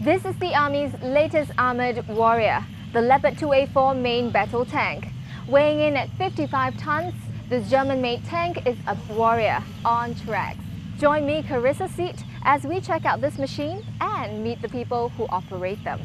This is the Army's latest armoured warrior, the Leopard 2A4 main battle tank. Weighing in at 55 tons, this German-made tank is a warrior on tracks. Join me, Carissa Seat, as we check out this machine and meet the people who operate them.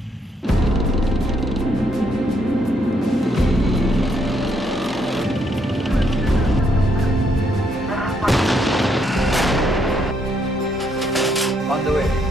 On the way.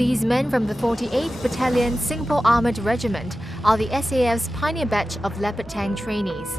These men from the 48th Battalion Singapore Armoured Regiment are the SAF's pioneer batch of Leopard tank trainees.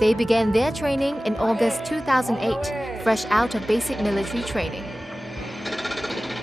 They began their training in August 2008, fresh out of basic military training.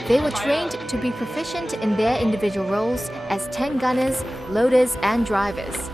They were trained to be proficient in their individual roles as tank gunners, loaders, and drivers.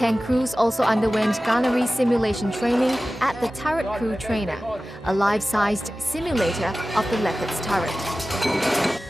Tank crews also underwent gunnery simulation training at the Turret Crew Trainer, a life-sized simulator of the Leopard's turret.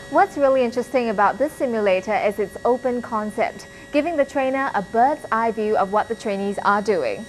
What's really interesting about this simulator is its open concept, giving the trainer a bird's eye view of what the trainees are doing.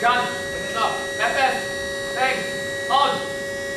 Gun, it up. FS, tank, on,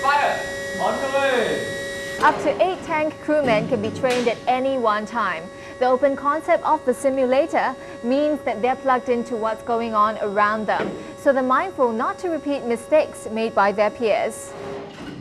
fire. On the way. Up to eight tank crewmen can be trained at any one time. The open concept of the simulator means that they're plugged into what's going on around them, so they're mindful not to repeat mistakes made by their peers.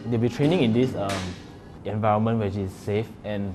They'll be training in this um, environment which is safe and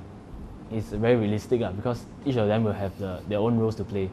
it's very realistic uh, because each of them will have the, their own roles to play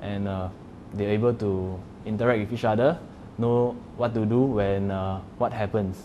and uh, they're able to interact with each other, know what to do when uh, what happens.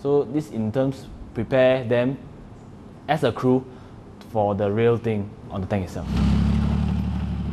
So this in terms prepare them as a crew for the real thing on the tank itself.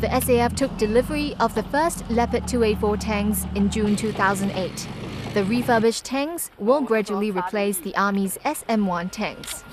The SAF took delivery of the first Leopard 2A4 tanks in June 2008. The refurbished tanks will gradually replace the Army's SM-1 tanks.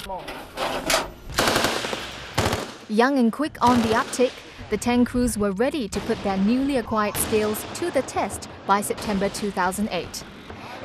Young and quick on the uptick, the tank crews were ready to put their newly acquired skills to the test by September 2008.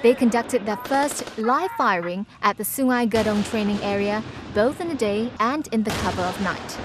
They conducted their first live firing at the Sungai Gedong training area, both in the day and in the cover of night.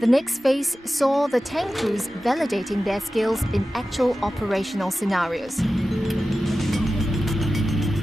The next phase saw the tank crews validating their skills in actual operational scenarios.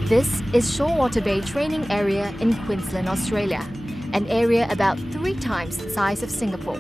This is Shoalwater Bay Training Area in Queensland, Australia, an area about three times the size of Singapore.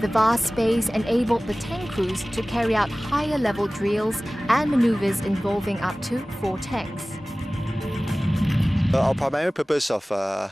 The vast space enabled the tank crews to carry out higher level drills and maneuvers involving up to four tanks. Uh, our primary purpose of, uh,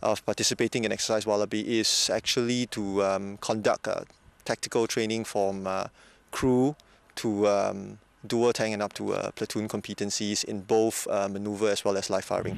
of participating in Exercise Wallaby is actually to um, conduct uh, tactical training from uh, crew to um, dual tank and up to uh, platoon competencies in both uh, maneuver as well as live firing.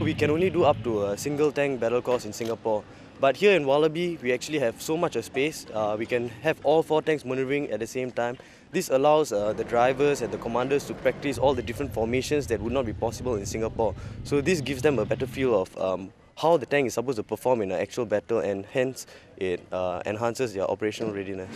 We can only do up to a single tank battle course in Singapore. But here in Wallaby, we actually have so much of space. Uh, we can have all four tanks maneuvering at the same time. This allows uh, the drivers and the commanders to practice all the different formations that would not be possible in Singapore. So this gives them a better feel of um, how the tank is supposed to perform in an actual battle and hence it uh, enhances their operational readiness.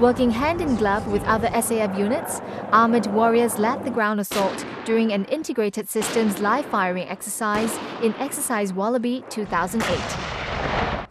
Working hand in glove with other SAF units, armoured warriors led the ground assault during an integrated systems live firing exercise in Exercise Wallaby 2008.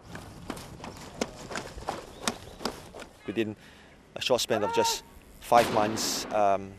Within a short span of just five months, um,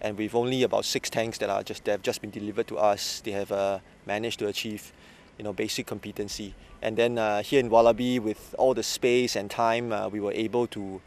and with only about six tanks that are just have just been delivered to us, they have uh, managed to achieve, you know, basic competency. And then uh, here in Wallaby, with all the space and time, uh, we were able to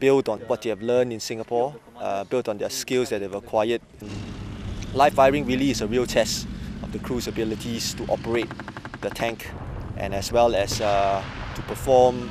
build on what they have learned in Singapore, uh, build on their skills that they've acquired. Live firing really is a real test of the crew's abilities to operate the tank and as well as uh, to perform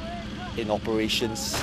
in operations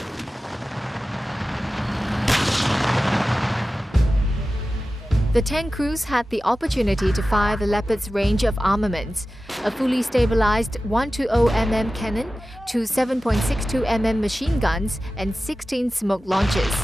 The tank crews had the opportunity to fire the Leopard's range of armaments, a fully stabilized 120mm cannon, two 7.62mm machine guns, and 16 smoke launchers.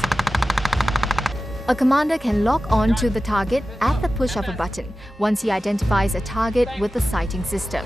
A commander can lock on to the target at the push of a button once he identifies a target with the sighting system.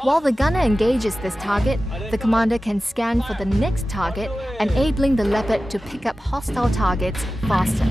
While the gunner engages this target, the commander can scan for the next target, enabling the Leopard to pick up hostile targets faster.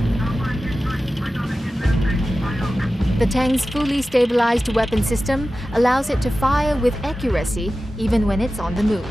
The tank's fully stabilized weapon system allows it to fire with accuracy even when it's on the move.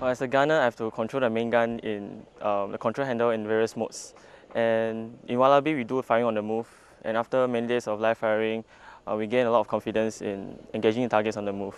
Well, as a gunner, I have to control the main gun in um, the control handle in various modes. And in Wallaby, we do firing on the move. And after many days of live firing, uh, we gain a lot of confidence in engaging targets on the move.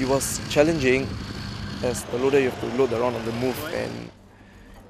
It was challenging as the loader you have to load the round on the move and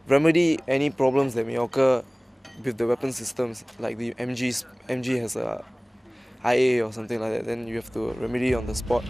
remedy any problems that may occur with the weapon systems like the MG's, MG has a IA or something like that then you have to remedy on the spot.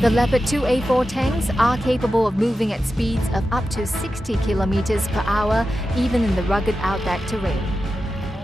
The Leopard 2A4 tanks are capable of moving at speeds of up to 60 kilometers per hour even in the rugged outback terrain.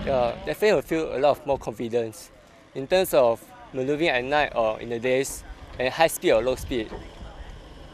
Yeah, definitely will feel a lot of more confidence in terms of maneuvering at night or in the days at high speed or low speed.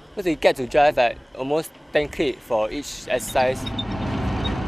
Because you get to drive at almost 10 km for each exercise.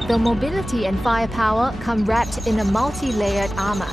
The mobility and firepower come wrapped in a multi-layered armor.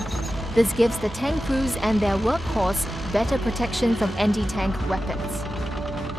This gives the tank crews and their workhorse better protection from anti-tank weapons.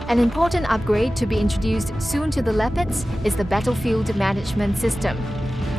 An important upgrade to be introduced soon to the Leopards is the battlefield management system.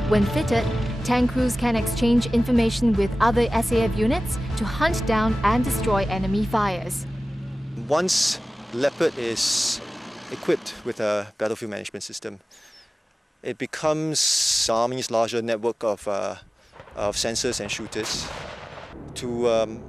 When fitted, tank crews can exchange information with other SAF units to hunt down and destroy enemy fires. Once Leopard is equipped with a battlefield management system, it becomes Army's larger network of, uh, of sensors and shooters to um,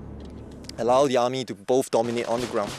allow the Army to both dominate on the ground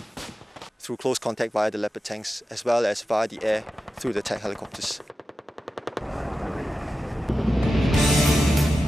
through close contact via the Leopard tanks as well as via the air through the attack helicopters.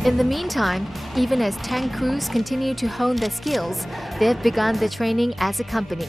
In the meantime, even as tank crews continue to hone their skills, they've begun their training as a company.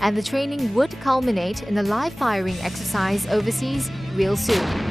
And the training would culminate in a live firing exercise overseas real soon.